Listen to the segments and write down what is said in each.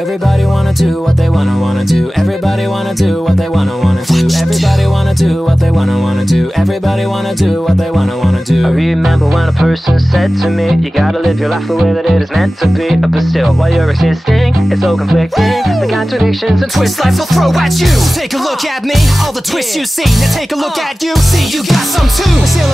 Everybody wanna do what they wanna wanna do. Everybody wanna do what they wanna wanna do. Everybody wanna do what they wanna wanna do. Everybody wanna do what they wanna wanna do. I remember when a person said to me, You gotta live your life the way that it is meant to be. But still, while you're existing, it's so conflicting. The contradictions and twists life will throw at you. Take a look at me, all the twists you see. Now take a look at you, see you got some too. Still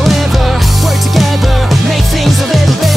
work together, make things a little better.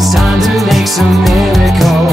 It's time to make some miracle.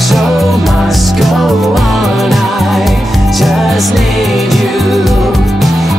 Show must go on, I just need you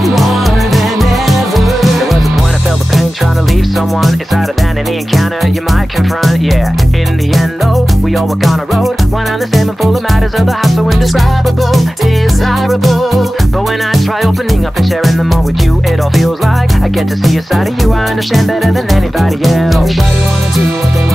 more than ever. There was a point I felt the pain trying to leave someone. It's harder than any encounter you might confront, yeah. In the end, though, we all walk on a road. One on the same and full of matters of the heart, so indescribable, desirable. But when I try opening up and sharing them all with you, it all feels like I get to see a side of you I understand better than anybody else. Everybody wanna do what they wanna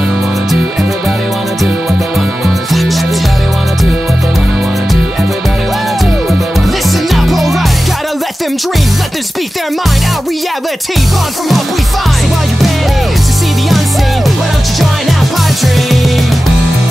them dream, let them speak their mind. Our reality, born from what we find. So are you ready to see the unseen? Why don't you join our pod dream?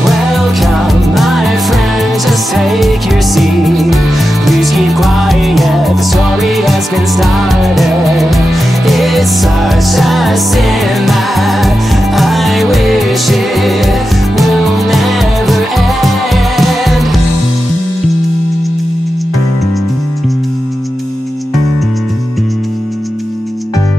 Welcome, my friend, just take your seat. Please keep quiet, the story has been started. It's such a sin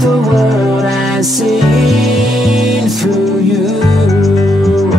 the world as seen through you,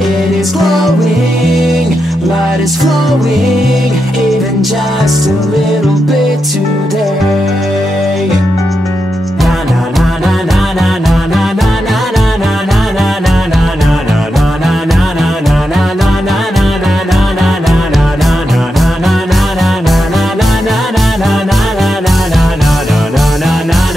it is glowing, light is flowing, even just a little bit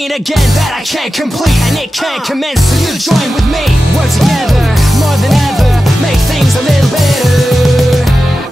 scene again that I can't complete and it can't uh. commence. So you join with me. Work together more than ever. Make things a little better.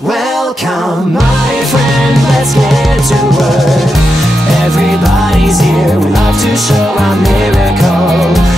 Welcome, my friend, let's get to work. Everybody's here, we love to show our miracle.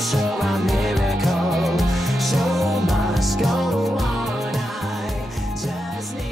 show.